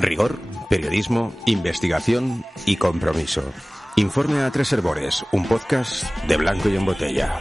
Rigor, periodismo, investigación y compromiso. Informe a tres herbores, un podcast de blanco y en botella.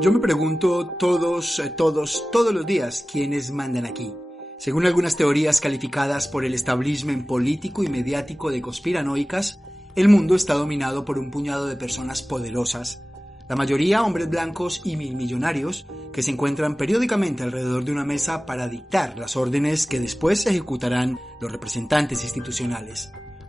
Yo me pregunto todos, eh, todos, todos los días quiénes mandan aquí. Según algunas teorías calificadas por el establishment político y mediático de conspiranoicas, el mundo está dominado por un puñado de personas poderosas, la mayoría hombres blancos y mil millonarios, que se encuentran periódicamente alrededor de una mesa para dictar las órdenes que después ejecutarán los representantes institucionales.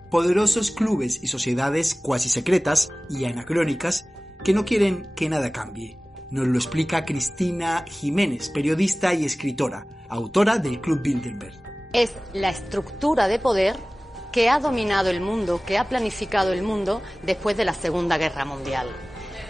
Poderosos clubes y sociedades cuasi secretas y anacrónicas que no quieren que nada cambie nos lo explica Cristina Jiménez, periodista y escritora, autora del Club Bilderberg. Es la estructura de poder que ha dominado el mundo, que ha planificado el mundo después de la Segunda Guerra Mundial.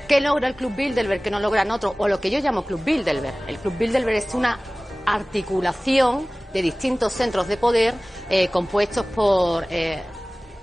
¿Qué logra el Club Bilderberg que no logran otros? O lo que yo llamo Club Bilderberg. El Club Bilderberg es una articulación de distintos centros de poder eh, compuestos por eh,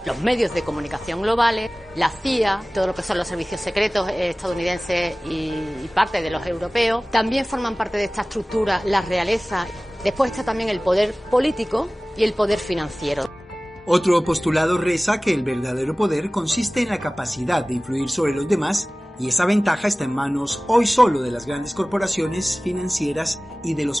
los medios de comunicación globales, la CIA, todo lo que son los servicios secretos estadounidenses y, parte de los europeos. También forman parte de esta estructura la realeza. Después está también el poder político y el poder financiero. Otro postulado reza que el verdadero poder consiste en la capacidad de influir sobre los demás y esa ventaja está en manos hoy solo de las grandes corporaciones financieras y de los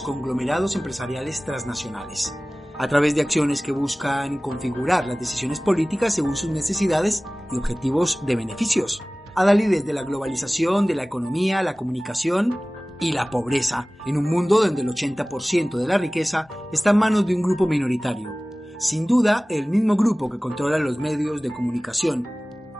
conglomerados empresariales transnacionales a través de acciones que buscan configurar las decisiones políticas según sus necesidades y objetivos de beneficios. Adalid desde la globalización de la economía, la comunicación y la pobreza, en un mundo donde el 80% de la riqueza está en manos de un grupo minoritario. Sin duda, el mismo grupo que controla los medios de comunicación,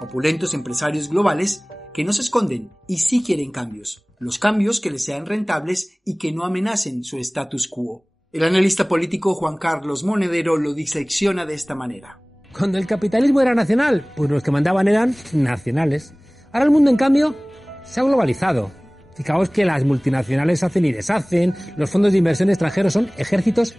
opulentos empresarios globales que no se esconden y sí quieren cambios, los cambios que les sean rentables y que no amenacen su status quo. El analista político Juan Carlos Monedero lo disecciona de esta manera. Cuando el capitalismo era nacional, pues los que mandaban eran nacionales. Ahora el mundo, en cambio, se ha globalizado. Fijaos que las multinacionales hacen y deshacen, los fondos de inversión extranjeros son ejércitos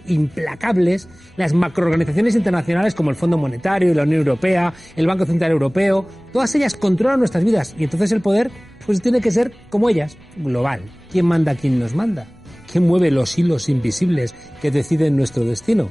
implacables, las macroorganizaciones internacionales como el Fondo Monetario la Unión Europea, el Banco Central Europeo, todas ellas controlan nuestras vidas y entonces el poder pues tiene que ser como ellas, global. ¿Quién manda quién nos manda? ¿Qué mueve los hilos invisibles que deciden nuestro destino?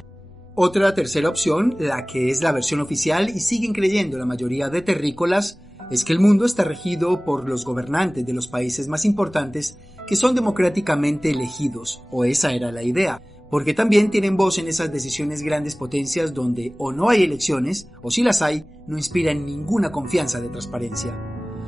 Otra tercera opción, la que es la versión oficial y siguen creyendo la mayoría de terrícolas, es que el mundo está regido por los gobernantes de los países más importantes que son democráticamente elegidos, o esa era la idea, porque también tienen voz en esas decisiones grandes potencias donde o no hay elecciones, o si las hay, no inspiran ninguna confianza de transparencia.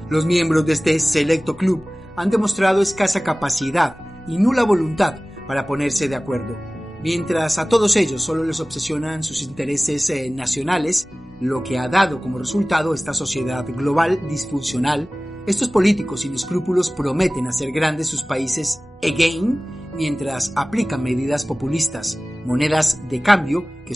Los miembros de este selecto club han demostrado escasa capacidad y nula voluntad para ponerse de acuerdo. Mientras a todos ellos solo les obsesionan sus intereses eh, nacionales, lo que ha dado como resultado esta sociedad global disfuncional, estos políticos sin escrúpulos prometen hacer grandes sus países again mientras aplican medidas populistas, monedas de cambio que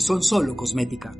son solo cosmética.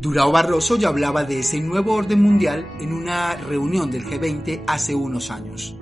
Durao Barroso ya hablaba de ese nuevo orden mundial en una reunión del G20 hace unos años.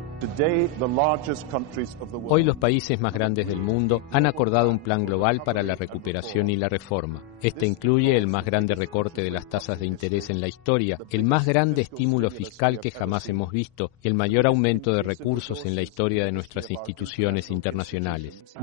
Hoy los países más grandes del mundo han acordado un plan global para la recuperación y la reforma. Este incluye el más grande recorte de las tasas de interés en la historia, el más grande estímulo fiscal que jamás hemos visto el mayor aumento de recursos en la historia de nuestras instituciones internacionales.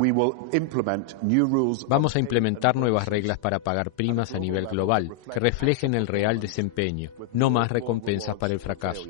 Vamos a implementar nuevas reglas para pagar primas a nivel global que reflejen el real desempeño, no más recompensas para el fracaso.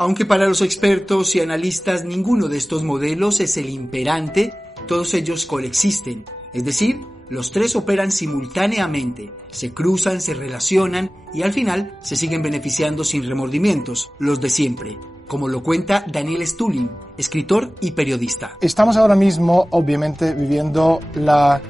Aunque para los expertos y analistas ninguno de estos modelos es el imperante, todos ellos coexisten, es decir, los tres operan simultáneamente, se cruzan, se relacionan y al final se siguen beneficiando sin remordimientos, los de siempre, como lo cuenta Daniel Stulin, escritor y periodista. Estamos ahora mismo, obviamente, viviendo la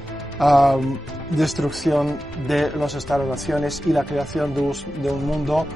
destrucción de las estados y la creación de un mundo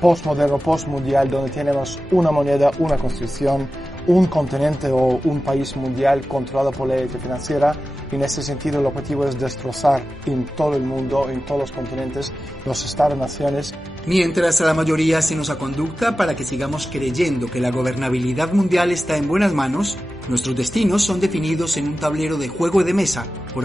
postmoderno, postmundial, donde tenemos una moneda, una constitución, un continente o un país mundial controlado por la élite financiera. En ese sentido el objetivo es destrozar en todo el mundo, en todos los continentes, los estados-naciones. Mientras a la mayoría se nos aconducta para que sigamos creyendo que la gobernabilidad mundial está en buenas manos, nuestros destinos son definidos en un tablero de juego de mesa por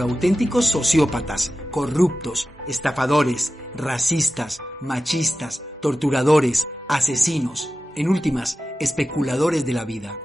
auténticos sociópatas, corruptos, estafadores, racistas, machistas, torturadores, asesinos, en últimas, especuladores de la vida.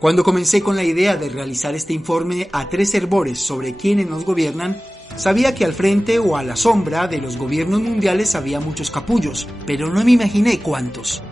Cuando comencé con la idea de realizar este informe a tres herbores sobre quienes nos gobiernan, sabía que al frente o a la sombra de los gobiernos mundiales había muchos capullos, pero no me imaginé cuántos.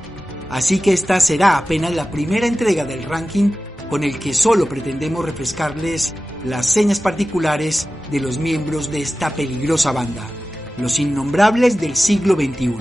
Así que esta será apenas la primera entrega del ranking con el que solo pretendemos refrescarles las señas particulares de los miembros de esta peligrosa banda, los innombrables del siglo XXI,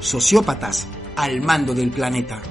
sociópatas al mando del planeta.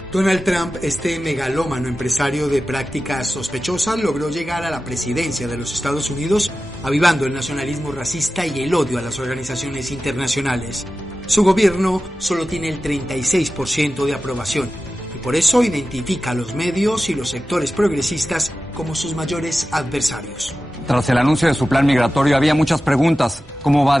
Donald Trump, este megalómano empresario de prácticas sospechosas, logró llegar a la presidencia de los Estados Unidos avivando el nacionalismo racista y el odio a las organizaciones internacionales. Su gobierno solo tiene el 36% de aprobación y por eso identifica a los medios y los sectores progresistas como sus mayores adversarios. Tras el anuncio de su plan migratorio había muchas preguntas. ¿Cómo va a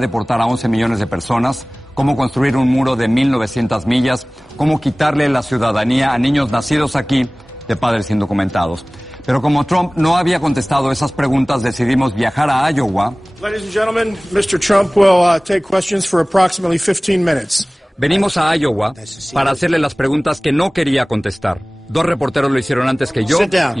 deportar a 11 millones de personas? cómo construir un muro de 1.900 millas, cómo quitarle la ciudadanía a niños nacidos aquí de padres indocumentados. Pero como Trump no había contestado esas preguntas, decidimos viajar a Iowa. Ladies and gentlemen, Mr. Trump will uh, take questions for approximately 15 minutes. Venimos a Iowa para hacerle las preguntas que no quería contestar. Dos reporteros lo hicieron antes que yo y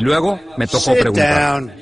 luego me tocó Sit preguntar. down.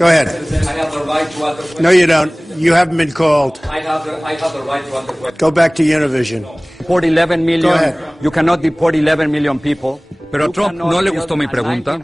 Go ahead. I have the right to. No, you don't. You haven't been called. I have the, I have the right to. Go back to Univision. No. Deport 11 Go million. You cannot deport 11 million people. Pero a Trump no le gustó mi pregunta,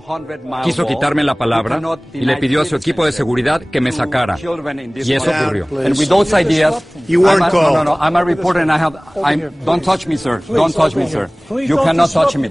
quiso quitarme la palabra y le pidió a su equipo de seguridad que me sacara. Y eso ocurrió. And with those ideas, You weren't I'm a, called. No, no, no. I'm a reporter and I have. I'm, don't touch me, sir. Don't touch me, sir. You cannot touch me.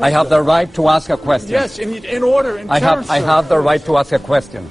I have the right to ask a question. Yes, in, order, in I have. I have the right to ask a question.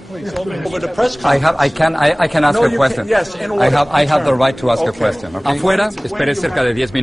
Over the press I have. I can. I, I can ask No, a question. can- yes, in I order, have. I have the right to ask a Okay. question. Afuera, esperé cerca de 10 minutos.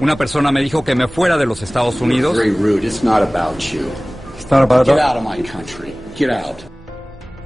Una persona me dijo que me fuera de los Estados Unidos.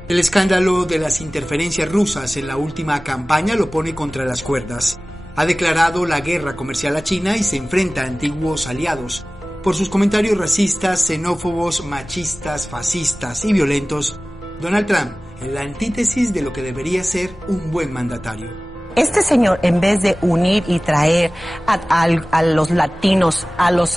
El escándalo de las interferencias rusas en la última campaña lo pone contra las cuerdas. Ha declarado la guerra comercial a China y se enfrenta a antiguos aliados. Por sus comentarios racistas, xenófobos, machistas, fascistas y violentos, Donald Trump es la antítesis de lo que debería ser un buen mandatario. Este señor, en vez de unir y traer a, los latinos, a los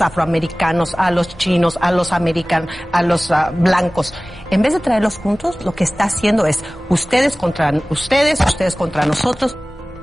afroamericanos, a los chinos, a los americanos, a los ah, blancos, en vez de traerlos juntos, lo que está haciendo es ustedes contra ustedes, ustedes contra nosotros.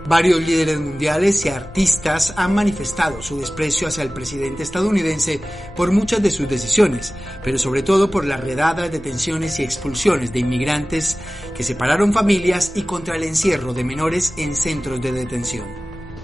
Varios líderes mundiales y artistas han manifestado su desprecio hacia el presidente estadounidense por muchas de sus decisiones, pero sobre todo por las redadas, detenciones y expulsiones de inmigrantes que separaron familias y contra el encierro de menores en centros de detención.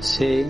Sí,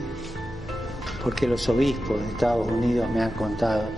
porque los obispos de Estados Unidos me han contado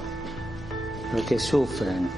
lo que sufren.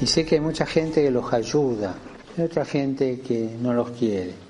Y sé que hay mucha gente que los ayuda, hay otra gente que no los quiere.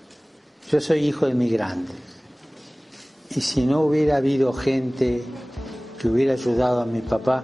Yo soy hijo de migrantes. Y si no hubiera habido gente que hubiera ayudado a mi papá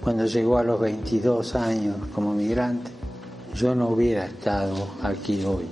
cuando llegó a los 22 años como migrante, yo no hubiera estado aquí hoy.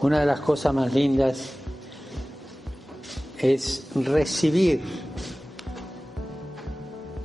Una de las cosas más lindas es recibir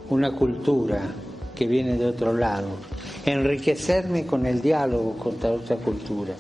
una cultura que viene de otro lado, enriquecerme con el diálogo contra otra cultura,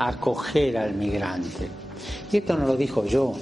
acoger al migrante. Y esto no lo dijo yo,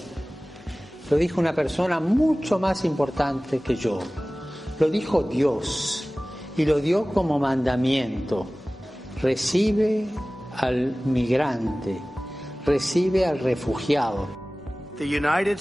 lo dijo una persona mucho más importante que yo, lo dijo Dios y lo dio como mandamiento. Recibe al migrante, recibe al refugiado.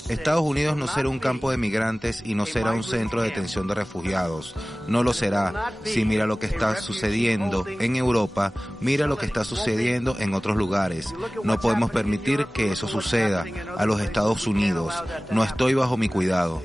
Estados Unidos no será un campo de migrantes y no será un centro de detención de refugiados. No lo será. Si mira lo que está sucediendo en Europa, mira lo que está sucediendo en otros lugares. No podemos permitir que eso suceda a los Estados Unidos. No estoy bajo mi cuidado.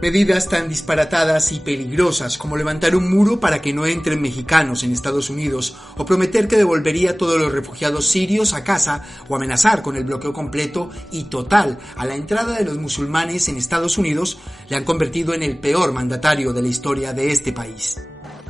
Medidas tan disparatadas y peligrosas como levantar un muro para que no entren mexicanos en Estados Unidos o prometer que devolvería a todos los refugiados sirios a casa o amenazar con el bloqueo completo y total a la entrada de los musulmanes en Estados Unidos le han convertido en el peor mandatario de la historia de este país.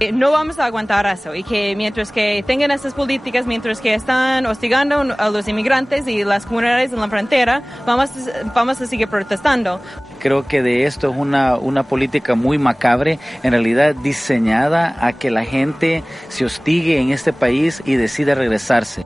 Eh, no vamos a aguantar eso y que mientras que tengan estas políticas, mientras que están hostigando a los inmigrantes y las comunidades en la frontera, vamos, vamos a seguir protestando. Creo que de esto es una, una política muy macabre, en realidad diseñada a que la gente se hostigue en este país y decida regresarse.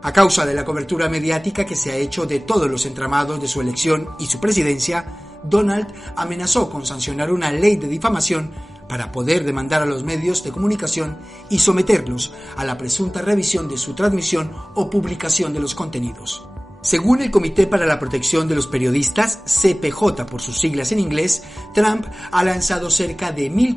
A causa de la cobertura mediática que se ha hecho de todos los entramados de su elección y su presidencia, Donald amenazó con sancionar una ley de difamación para poder demandar a los medios de comunicación y someterlos a la presunta revisión de su transmisión o publicación de los contenidos. Según el Comité para la Protección de los Periodistas, CPJ por sus siglas en inglés, Trump ha lanzado cerca de mil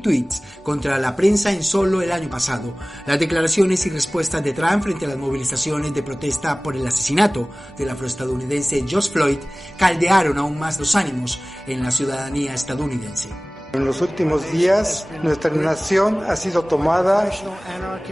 tweets contra la prensa en solo el año pasado. Las declaraciones y respuestas de Trump frente a las movilizaciones de protesta por el asesinato del afroestadounidense George Floyd caldearon aún más los ánimos en la ciudadanía estadounidense. En los últimos días, nuestra nación ha sido tomada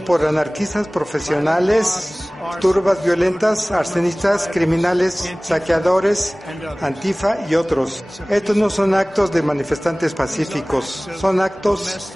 por anarquistas profesionales, turbas violentas, arsenistas, criminales, saqueadores, antifa y otros. Estos no son actos de manifestantes pacíficos, son actos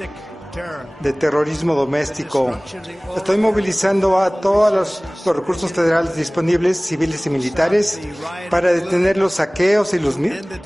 de terrorismo doméstico. Estoy movilizando a todos los, recursos federales disponibles, civiles y militares, para detener los saqueos y los,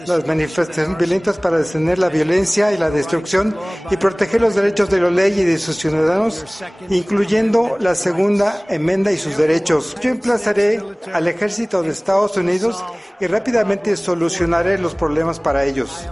las manifestaciones violentas, para detener la violencia y la destrucción y proteger los derechos de la ley y de sus ciudadanos, incluyendo la segunda enmienda y sus derechos. Yo emplazaré al ejército de Estados Unidos y rápidamente solucionaré los problemas para ellos.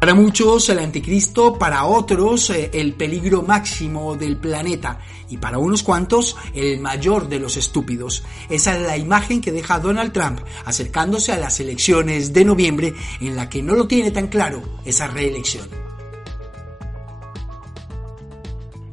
Para muchos el anticristo, para otros eh, el peligro máximo del planeta y para unos cuantos el mayor de los estúpidos. Esa es la imagen que deja Donald Trump acercándose a las elecciones de noviembre en la que no lo tiene tan claro esa reelección.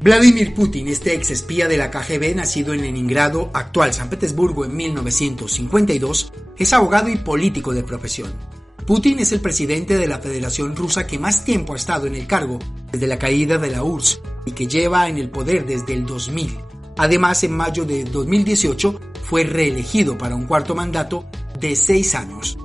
Vladimir Putin, este ex espía de la KGB nacido en Leningrado, actual San Petersburgo en 1952, es abogado y político de profesión. Putin es el presidente de la Federación Rusa que más tiempo ha estado en el cargo desde la caída de la URSS y que lleva en el poder desde el 2000. Además, en mayo de 2018 fue reelegido para un cuarto mandato de seis años.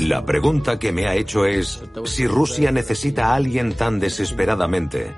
La pregunta que me ha hecho es si Rusia necesita a alguien tan desesperadamente.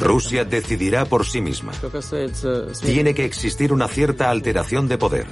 Rusia decidirá por sí misma. Tiene que existir una cierta alteración de poder.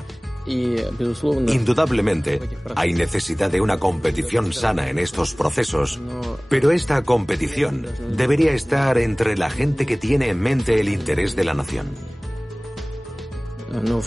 Indudablemente, hay necesidad de una competición sana en estos procesos, pero esta competición debería estar entre la gente que tiene en mente el interés de la nación.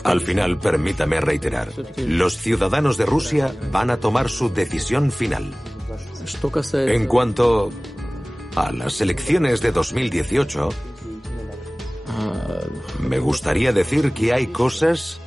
Al final, permítame reiterar, los ciudadanos de Rusia van a tomar su decisión final. En cuanto a las elecciones de 2018, me gustaría decir que hay cosas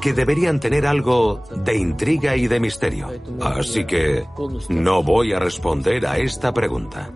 que deberían tener algo de intriga y de misterio. Así que no voy a responder a esta pregunta.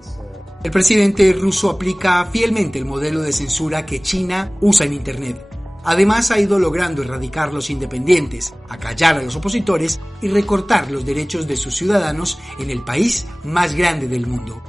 El presidente ruso aplica fielmente el modelo de censura que China usa en Internet. Además ha ido logrando erradicar los independientes, acallar a los opositores y recortar los derechos de sus ciudadanos en el país más grande del mundo.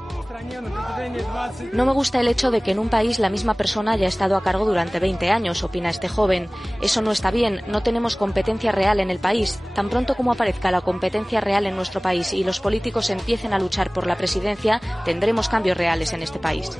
No me gusta el hecho de que en un país la misma persona haya estado a cargo durante 20 años, opina este joven. Eso no está bien, no tenemos competencia real en el país. Tan pronto como aparezca la competencia real en nuestro país y los políticos empiecen a luchar por la presidencia, tendremos cambios reales en este país.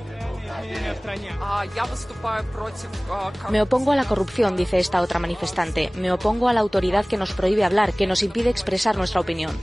Me opongo a la corrupción, dice esta otra manifestante. Me opongo a la autoridad que nos prohíbe hablar, que nos impide expresar nuestra opinión.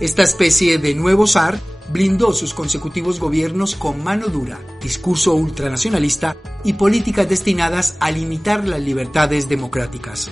Esta especie de nuevo zar blindó sus consecutivos gobiernos con mano dura, discurso ultranacionalista y políticas destinadas a limitar las libertades democráticas.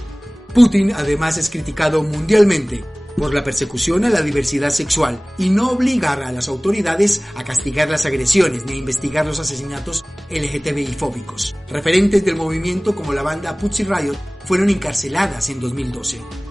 Putin además es criticado mundialmente por la persecución a la diversidad sexual y no obligar a las autoridades a castigar las agresiones ni a investigar los asesinatos LGTBI fóbicos. Referentes del movimiento como la banda Pussy Riot fueron encarceladas en 2012.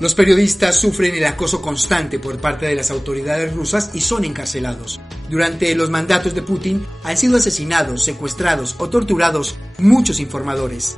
Los periodistas sufren el acoso constante por parte de las autoridades rusas y son encarcelados. Durante los mandatos de Putin han sido asesinados, secuestrados o torturados muchos informadores.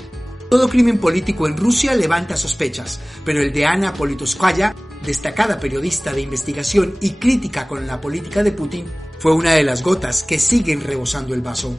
Todo crimen político en Rusia levanta sospechas, pero el de Ana Politoskaya, destacada periodista de investigación y crítica con la política de Putin, fue una de las gotas que siguen rebosando el vaso.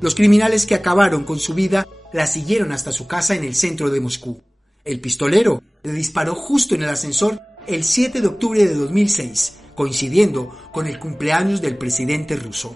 Los criminales que acabaron con su vida la siguieron hasta su casa en el centro de Moscú. El pistolero le disparó justo en el ascensor el 7 de octubre de 2006, coincidiendo con el cumpleaños del presidente ruso.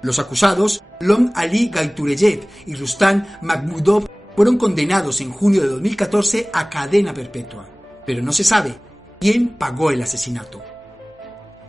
Los acusados, Lom Ali Gaitureyev y Rustam Makhmudov, fueron condenados en junio de 2014 a cadena perpetua, pero no se sabe quién pagó el asesinato.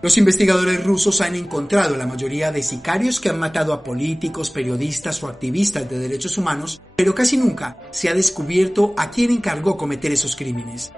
Los investigadores rusos han encontrado la mayoría de sicarios que han matado a políticos, periodistas o activistas de derechos humanos, pero casi nunca se ha descubierto a quién encargó cometer esos crímenes.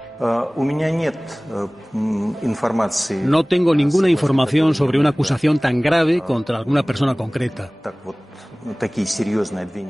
No tengo ninguna información sobre una acusación tan grave contra alguna persona concreta.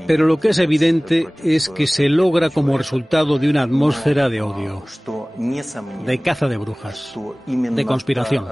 Pero lo que es evidente es que se logra como resultado de una atmósfera de odio, de caza de brujas, de conspiración.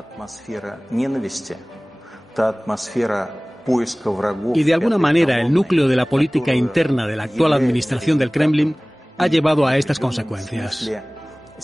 Y de alguna manera el núcleo de la política interna de la actual administración del Kremlin ha llevado a estas consecuencias.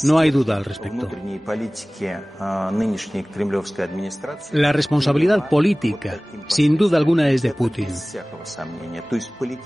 No hay duda al respecto. La responsabilidad política, sin duda alguna, es de Putin.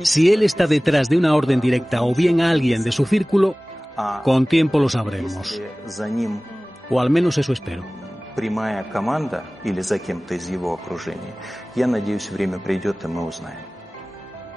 Si él está detrás de una orden directa o bien alguien de su círculo, con tiempo lo sabremos. O al menos eso espero.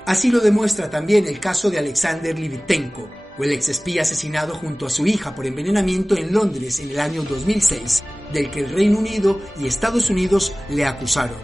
Así lo demuestra también el caso de Alexander Livitenko, o el exespía asesinado junto a su hija por envenenamiento en Londres en el año 2006, del que el Reino Unido y Estados Unidos le acusaron.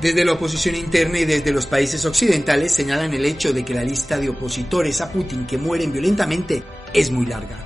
Desde la oposición interna y desde los países occidentales señalan el hecho de que la lista de opositores a Putin que mueren violentamente es muy larga.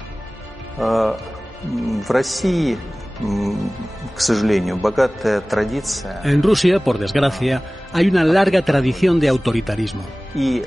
En Rusia, por desgracia, hay una larga tradición de autoritarismo. Y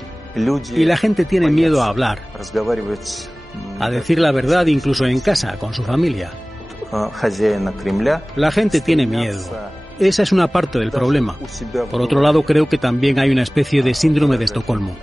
la gente tiene miedo a hablar, a decir la verdad incluso en casa, con su familia. La gente tiene miedo. Esa es una parte del problema. Por otro lado, creo que también hay una especie de síndrome de Estocolmo.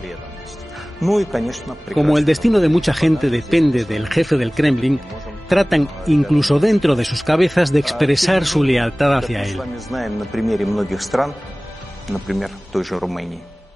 Como el destino de mucha gente depende del jefe del Kremlin, tratan incluso dentro de sus cabezas de expresar su lealtad hacia él.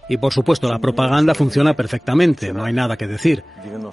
Y por supuesto, la propaganda funciona perfectamente, no hay nada que decir.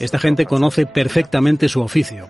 Esta gente conoce perfectamente su oficio.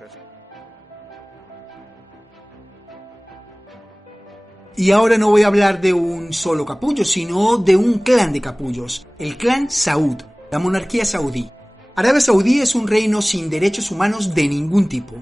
Y ahora no voy a hablar de un solo capullo, sino de un clan de capullos, el clan Saud, la monarquía saudí. Arabia Saudí es un reino sin derechos humanos de ningún tipo.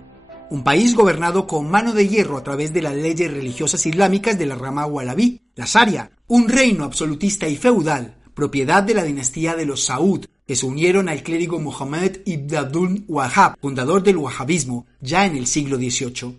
Un país gobernado con mano de hierro a través de las leyes religiosas islámicas de la rama Walabi, la Sharia. Un reino absolutista y feudal, propiedad de la dinastía de los Saud, que se unieron al clérigo Mohammed ibn Abdul Wahhab, fundador del wahhabismo, ya en el siglo XVIII.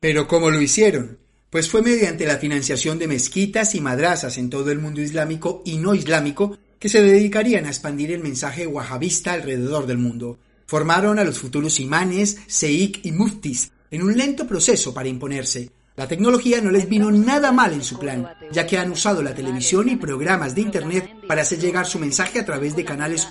Pero ¿cómo lo hicieron? Pues fue mediante la financiación de mezquitas y madrazas en todo el mundo islámico y no islámico que se dedicarían a expandir el mensaje wahhabista alrededor del mundo. Formaron a los futuros imanes, seik y muftis en un lento proceso para imponerse, la tecnología no les vino nada mal en su plan, ya que han usado la televisión y programas de Internet para hacer llegar su mensaje a través de canales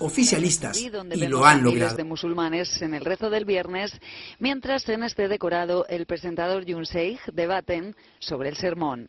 oficialistas y lo han logrado. de musulmanes en el rezo del viernes, mientras en este decorado el presentador Yun Sheikh debaten sobre el sermón.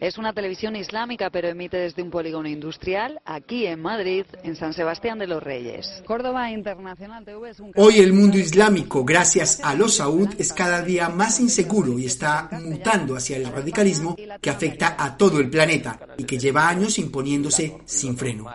Es una televisión islámica, pero emite desde un polígono industrial aquí en Madrid, en San Sebastián de los Reyes. Córdoba Internacional TV es un... Hoy el mundo islámico, gracias a los Saud, es cada día más inseguro y está mutando hacia el radicalismo que afecta a todo el planeta y que lleva años imponiéndose sin freno.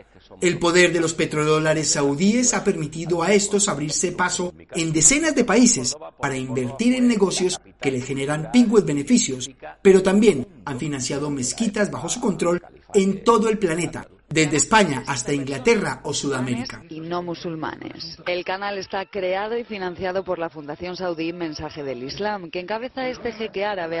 El poder de los petrodólares saudíes ha permitido a estos abrirse paso en decenas de países para invertir en negocios que le generan pingües beneficios, pero también han financiado mezquitas bajo su control en todo el planeta, desde España hasta Inglaterra o Sudamérica. Y no musulmanes. El canal está creado y financiado por la Fundación Saudí Mensaje del Islam, que encabeza este jeque árabe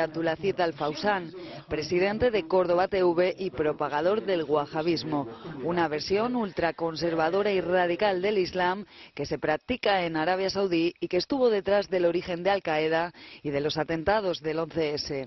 Abdulaziz Al-Fawzan, presidente de Córdoba TV y propagador del wahabismo, una versión ultraconservadora y radical del Islam que se practica en Arabia Saudí y que estuvo detrás del origen de Al-Qaeda y de los atentados del 11S.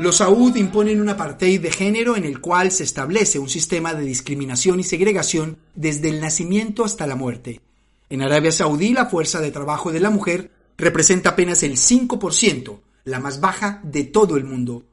Los Saud imponen un apartheid de género en el cual se establece un sistema de discriminación y segregación desde el nacimiento hasta la muerte. En Arabia Saudí la fuerza de trabajo de la mujer representa apenas el 5%, la más baja de todo el mundo.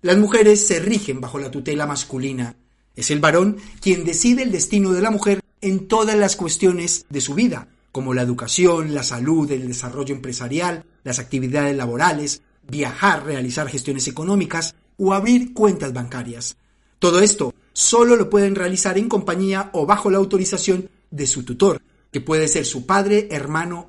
Las mujeres se rigen bajo la tutela masculina. Es el varón quien decide el destino de la mujer en todas las cuestiones de su vida, como la educación, la salud, el desarrollo empresarial, las actividades laborales, viajar, realizar gestiones económicas o abrir cuentas bancarias. Todo esto solo lo pueden realizar en compañía o bajo la autorización de su tutor, que puede ser su padre, hermano,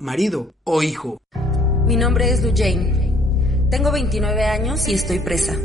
marido o hijo. Mi nombre es Jane. Tengo 29 años y estoy presa.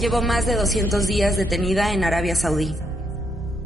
Llevo más de 200 días detenida en Arabia Saudí.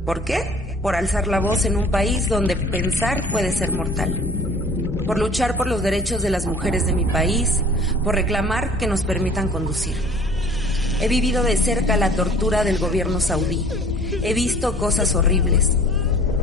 ¿Por qué? Por alzar la voz en un país donde pensar puede ser mortal por luchar por los derechos de las mujeres de mi país, por reclamar que nos permitan conducir. He vivido de cerca la tortura del gobierno saudí. He visto cosas horribles.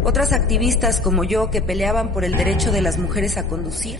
Otras activistas como yo que peleaban por el derecho de las mujeres a conducir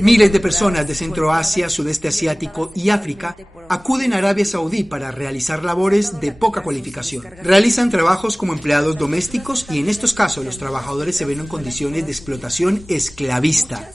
Miles de personas de Centroasia, Sudeste Asiático y África acuden a Arabia Saudí para realizar labores de poca cualificación. Realizan trabajos como empleados domésticos y en estos casos los trabajadores se ven en condiciones de explotación esclavista.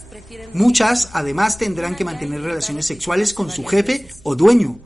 Muchas además tendrán que mantener relaciones sexuales con su jefe o dueño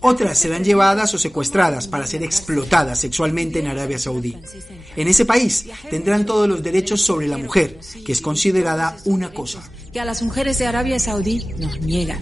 otras serán llevadas o secuestradas para ser explotadas sexualmente en Arabia Saudí. En ese país tendrán todos los derechos sobre la mujer, que es considerada una cosa. Que a las mujeres de Arabia Saudí nos niegan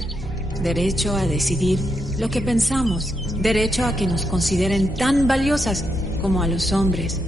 derecho a decidir lo que pensamos, derecho a que nos consideren tan valiosas como a los hombres.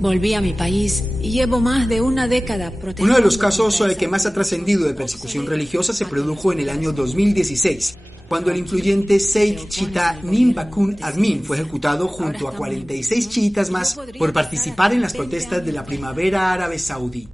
Volví a mi país y llevo más de una década protegiendo... Uno de los casos que más ha trascendido de persecución religiosa se produjo en el año 2016, cuando el influyente Sheikh Chita Bakun Admin fue ejecutado junto a 46 chiitas más por participar en las protestas de la primavera árabe saudí.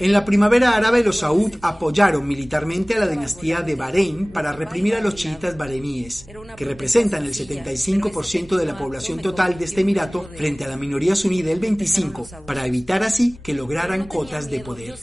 En la primavera árabe los Saud apoyaron militarmente a la dinastía de Bahrein para reprimir a los chiitas bareníes, que representan el 75% de la población total de este emirato frente a la minoría suní del 25%, para evitar así que lograran cotas de poder.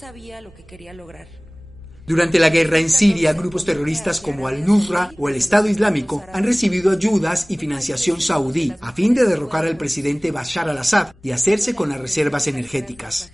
Durante la guerra en Siria, grupos terroristas como Al-Nusra o el Estado Islámico han recibido ayudas y financiación saudí a fin de derrocar al presidente Bashar al-Assad y hacerse con las reservas energéticas.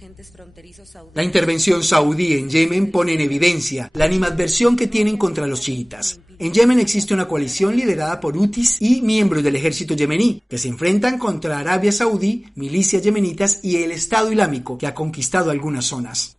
La intervención saudí en Yemen pone en evidencia la animadversión que tienen contra los chiitas. En Yemen existe una coalición liderada por Houthis y miembros del ejército yemení que se enfrentan contra Arabia Saudí, milicias yemenitas y el Estado Islámico que ha conquistado algunas zonas.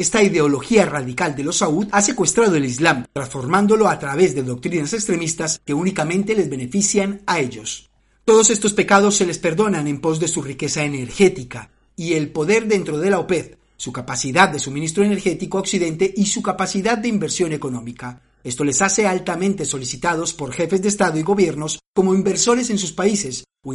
Esta ideología radical de los Saud ha secuestrado el Islam, transformándolo a través de doctrinas extremistas que únicamente les benefician a ellos. Todos estos pecados se les perdonan en pos de su riqueza energética y el poder dentro de la OPED, su capacidad de suministro energético a Occidente y su capacidad de inversión económica. Esto les hace altamente solicitados por jefes de Estado y gobiernos como inversores en sus países o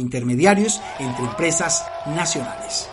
intermediarios entre empresas nacionales.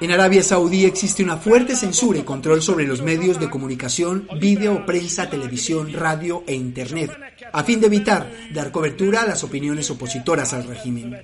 En Arabia Saudí existe una fuerte censura y control sobre los medios de comunicación, vídeo, prensa, televisión, radio e Internet, a fin de evitar dar cobertura a las opiniones opositoras al régimen.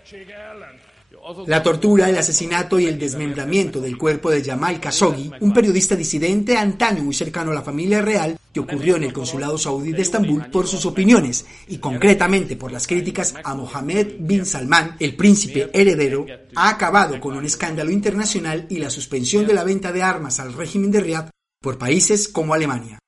La tortura, el asesinato y el desmembramiento del cuerpo de Jamal Khashoggi, un periodista disidente antaño muy cercano a la familia real, que ocurrió en el consulado saudí de Estambul por sus opiniones y concretamente por las críticas a Mohammed bin Salman, el príncipe heredero, ha acabado con un escándalo internacional y la suspensión de la venta de armas al régimen de Riad por países como Alemania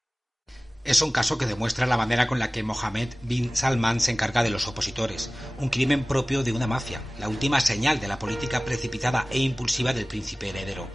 es un caso que demuestra la manera con la que Mohammed bin Salman se encarga de los opositores, un crimen propio de una mafia, la última señal de la política precipitada e impulsiva del príncipe heredero.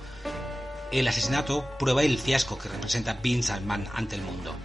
El asesinato prueba el fiasco que representa bin Salman ante el mundo.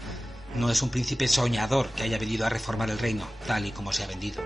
No es un príncipe soñador que haya venido a reformar el reino, tal y como se ha vendido.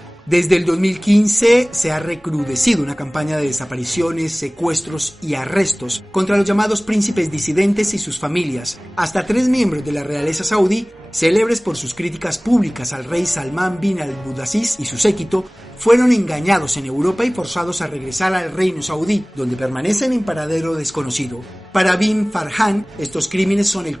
Desde el 2015 se ha recrudecido una campaña de desapariciones, secuestros y arrestos contra los llamados príncipes disidentes y sus familias. Hasta tres miembros de la realeza saudí célebres por sus críticas públicas al rey Salman bin al-Budaziz y su séquito, fueron engañados en Europa y forzados a regresar al reino saudí, donde permanecen en paradero desconocido. Para bin Farhan, estos crímenes son el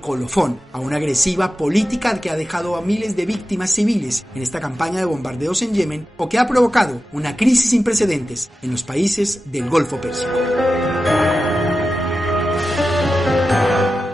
colofón a una agresiva política que ha dejado a miles de víctimas civiles en esta campaña de bombardeos en Yemen o que ha provocado una crisis sin precedentes en los países del Golfo Pérsico.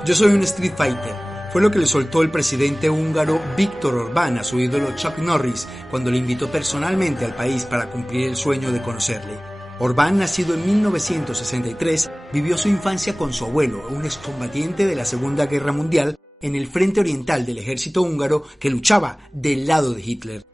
Yo soy un Street Fighter fue lo que le soltó el presidente húngaro Víctor Orbán a su ídolo Chuck Norris cuando le invitó personalmente al país para cumplir el sueño de conocerle. Orbán, nacido en 1963, vivió su infancia con su abuelo, un excombatiente de la Segunda Guerra Mundial, en el frente oriental del ejército húngaro que luchaba del lado de Hitler.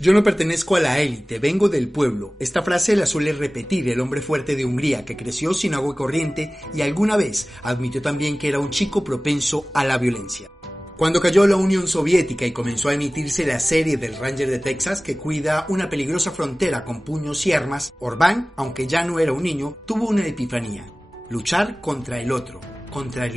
Yo no pertenezco a la élite, vengo del pueblo. Esta frase la suele repetir el hombre fuerte de Hungría que creció sin agua corriente y alguna vez admitió también que era un chico propenso a la violencia. Cuando cayó la Unión Soviética y comenzó a emitirse la serie del Ranger de Texas que cuida una peligrosa frontera con puños y armas, Orbán, aunque ya no era un niño, tuvo una epifanía. Luchar contra el otro, contra el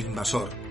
invasor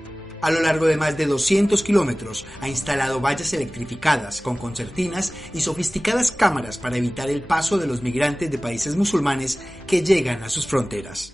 a lo largo de más de 200 kilómetros ha instalado vallas electrificadas con concertinas y sofisticadas cámaras para evitar el paso de los migrantes de países musulmanes que llegan a sus fronteras.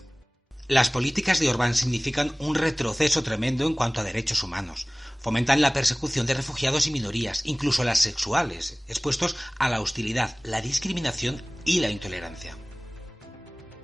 Las políticas de Orbán significan un retroceso tremendo en cuanto a derechos humanos. Fomentan la persecución de refugiados y minorías, incluso las sexuales, expuestos a la hostilidad, la discriminación y la intolerancia.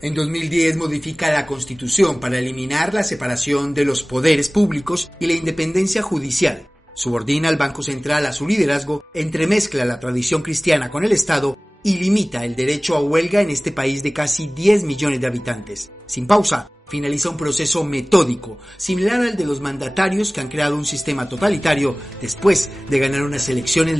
En 2010 modifica la Constitución para eliminar la separación de los poderes públicos y la independencia judicial. Subordina al Banco Central a su liderazgo, entremezcla la tradición cristiana con el Estado y limita el derecho a huelga en este país de casi 10 millones de habitantes. Sin pausa, finaliza un proceso metódico, similar al de los mandatarios que han creado un sistema totalitario después de ganar unas elecciones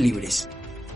libres.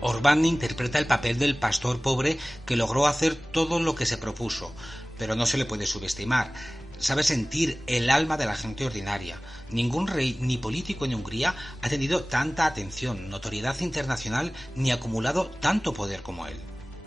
Orbán interpreta el papel del pastor pobre que logró hacer todo lo que se propuso, pero no se le puede subestimar. Sabe sentir el alma de la gente ordinaria. Ningún rey ni político en Hungría ha tenido tanta atención, notoriedad internacional ni acumulado tanto poder como él.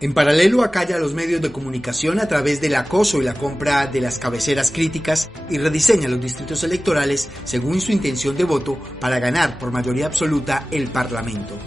En paralelo acalla a los medios de comunicación a través del acoso y la compra de las cabeceras críticas y rediseña los distritos electorales según su intención de voto para ganar por mayoría absoluta el Parlamento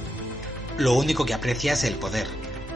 lo único que aprecia es el poder.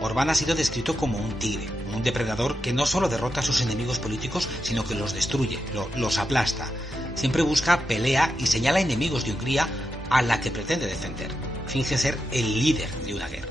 Orbán ha sido descrito como un tigre, un depredador que no solo derrota a sus enemigos políticos, sino que los destruye, los aplasta. Siempre busca pelea y señala enemigos de Hungría a la que pretende defender. Finge ser el líder de una guerra.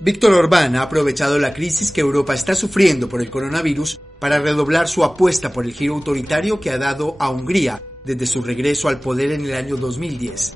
Víctor Orbán ha aprovechado la crisis que Europa está sufriendo por el coronavirus para redoblar su apuesta por el giro autoritario que ha dado a Hungría desde su regreso al poder en el año 2010.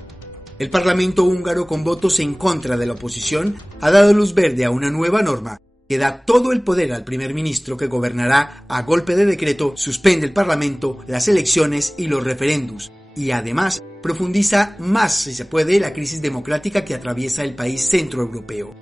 El Parlamento húngaro, con votos en contra de la oposición, ha dado luz verde a una nueva norma que da todo el poder al primer ministro que gobernará a golpe de decreto, suspende el Parlamento, las elecciones y los referendos, y además profundiza más, si se puede, la crisis democrática que atraviesa el país centroeuropeo.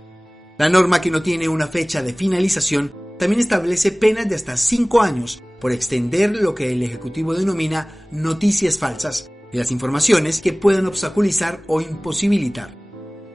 La norma que no tiene una fecha de finalización también establece penas de hasta cinco años por extender lo que el Ejecutivo denomina noticias falsas, y las informaciones que puedan obstaculizar o imposibilitar.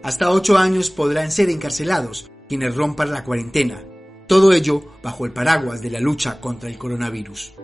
Hasta ocho años podrán ser encarcelados quienes rompan la cuarentena, todo ello bajo el paraguas de la lucha contra el coronavirus.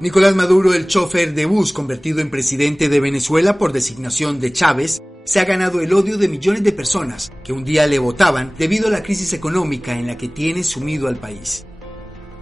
Nicolás Maduro, el chofer de bus convertido en presidente de Venezuela por designación de Chávez, se ha ganado el odio de millones de personas que un día le votaban debido a la crisis económica en la que tiene sumido al país.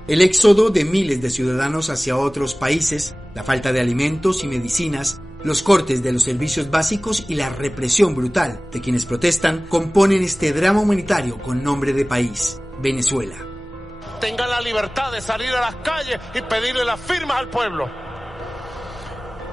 El éxodo de miles de ciudadanos hacia otros países, la falta de alimentos y medicinas, los cortes de los servicios básicos y la represión brutal de quienes protestan componen este drama humanitario con nombre de país, Venezuela. Tengan la libertad de salir a las calles y pedirle las firmas al pueblo.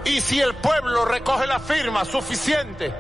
Y si el pueblo recoge las firmas suficientes,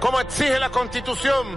como exige la constitución,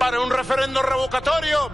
para un referendo revocatorio,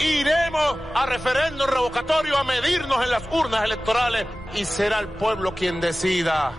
iremos a referéndum revocatorio a medirnos en las urnas electorales y será el pueblo quien decida.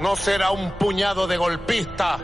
No será un puñado de golpistas,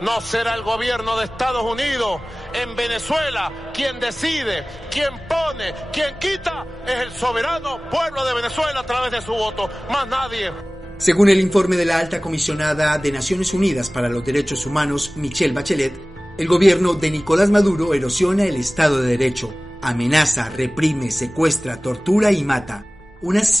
no será el gobierno de Estados Unidos. En Venezuela, quien decide, quien pone, quien quita, es el soberano pueblo de Venezuela a través de su voto, más nadie. Según el informe de la alta comisionada de Naciones Unidas para los Derechos Humanos, Michelle Bachelet, el gobierno de Nicolás Maduro erosiona el Estado de Derecho, amenaza, reprime, secuestra, tortura y mata. Unas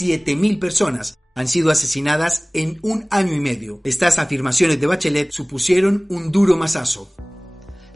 7.000 personas han sido asesinadas en un año y medio. Estas afirmaciones de Bachelet supusieron un duro masazo.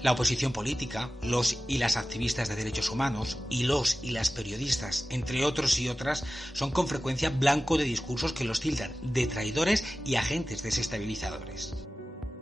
La oposición política, los y las activistas de derechos humanos y los y las periodistas, entre otros y otras, son con frecuencia blanco de discursos que los tildan de traidores y agentes desestabilizadores.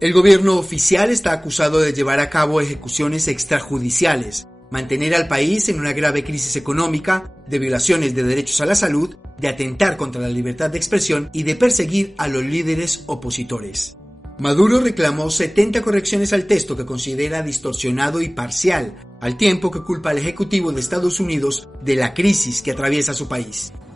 El gobierno oficial está acusado de llevar a cabo ejecuciones extrajudiciales, mantener al país en una grave crisis económica, de violaciones de derechos a la salud, de atentar contra la libertad de expresión y de perseguir a los líderes opositores. Maduro reclamó 70 correcciones al texto que considera distorsionado y parcial, al tiempo que culpa al Ejecutivo de Estados Unidos de la crisis que atraviesa su país.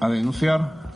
A denunciar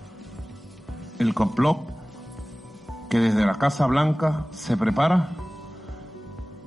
el complot que desde la Casa Blanca se prepara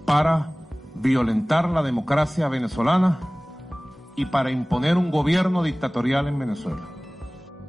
para violentar la democracia venezolana y para imponer un gobierno dictatorial en Venezuela.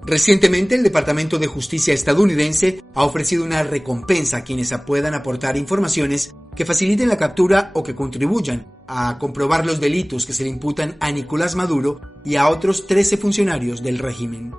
Recientemente, el Departamento de Justicia estadounidense ha ofrecido una recompensa a quienes puedan aportar informaciones que faciliten la captura o que contribuyan a comprobar los delitos que se le imputan a Nicolás Maduro y a otros 13 funcionarios del régimen.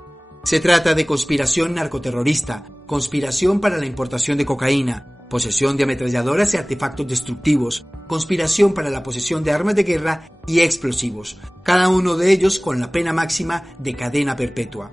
Se trata de conspiración narcoterrorista, conspiración para la importación de cocaína, posesión de ametralladoras y artefactos destructivos, conspiración para la posesión de armas de guerra y explosivos, cada uno de ellos con la pena máxima de cadena perpetua.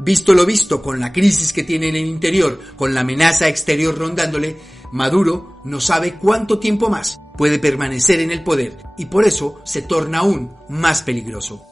Visto lo visto, con la crisis que tiene en el interior, con la amenaza exterior rondándole, Maduro no sabe cuánto tiempo más puede permanecer en el poder y por eso se torna aún más peligroso.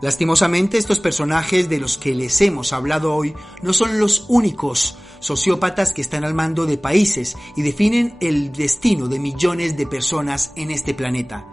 Lastimosamente, estos personajes de los que les hemos hablado hoy no son los únicos sociópatas que están al mando de países y definen el destino de millones de personas en este planeta.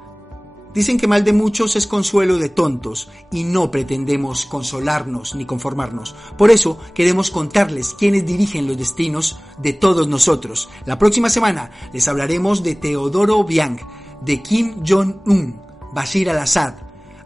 Dicen que mal de muchos es consuelo de tontos y no pretendemos consolarnos ni conformarnos. Por eso queremos contarles quiénes dirigen los destinos de todos nosotros. La próxima semana les hablaremos de Teodoro Obiang, de Kim Jong-un, Bashir al-Assad,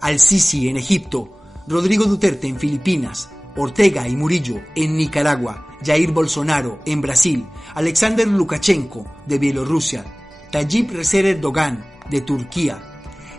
Al-Sisi en Egipto, Rodrigo Duterte en Filipinas, Ortega y Murillo en Nicaragua, Jair Bolsonaro en Brasil, Alexander Lukashenko de Bielorrusia, Tayyip Recep Erdogan de Turquía,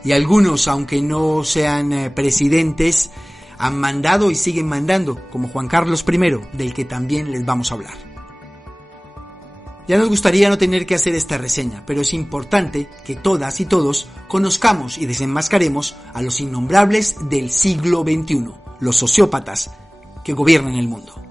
y algunos, aunque no sean eh, presidentes, han mandado y siguen mandando, como Juan Carlos I, del que también les vamos a hablar. Ya nos gustaría no tener que hacer esta reseña, pero es importante que todas y todos conozcamos y desenmascaremos a los innombrables del siglo XXI, los sociópatas que gobiernan el mundo.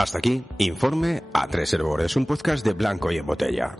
Hasta aquí, Informe a Tres Herbores, un podcast de Blanco y en Botella.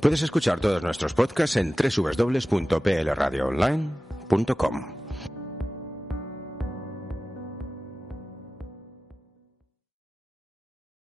Puedes escuchar todos nuestros podcasts en www.plradioonline.com.